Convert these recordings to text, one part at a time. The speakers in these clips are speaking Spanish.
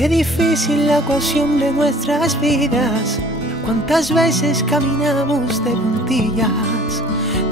Qué difícil la ecuación de nuestras vidas. Cuántas veces caminamos de puntillas,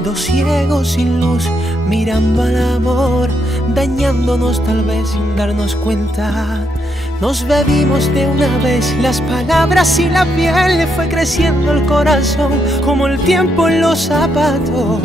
dos ciegos sin luz, mirando al amor, dañándonos tal vez sin darnos cuenta. Nos bebimos de una vez las palabras y la piel le fue creciendo el corazón como el tiempo en los zapatos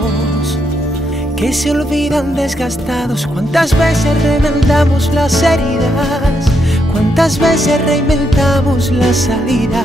que se olvidan desgastados. Cuántas veces remendamos las heridas, cuántas veces reinventamos la salida.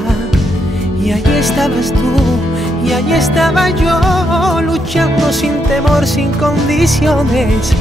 Y allí estabas tú, y allí estaba yo, luchando sin temor, sin condiciones.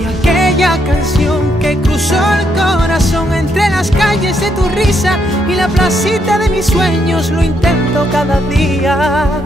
Y aquella canción que cruzó el corazón entre las calles de tu risa y la placita de mis sueños, lo intento cada día.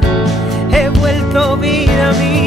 He vuelto vida mía,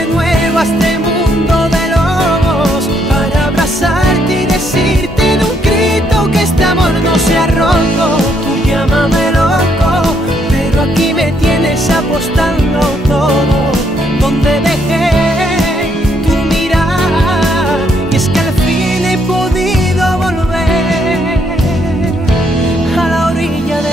de nuevo a este mundo de lobos para abrazarte y decirte de un grito que este amor no se ha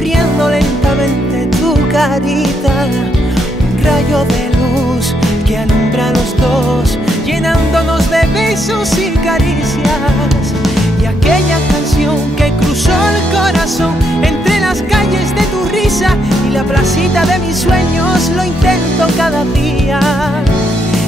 recorriendo lentamente tu carita, un rayo de luz que alumbra a los dos, llenándonos de besos y caricias. Y aquella canción que cruzó el corazón entre las calles de tu risa y la placita de mis sueños, lo intento cada día.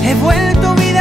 He vuelto mía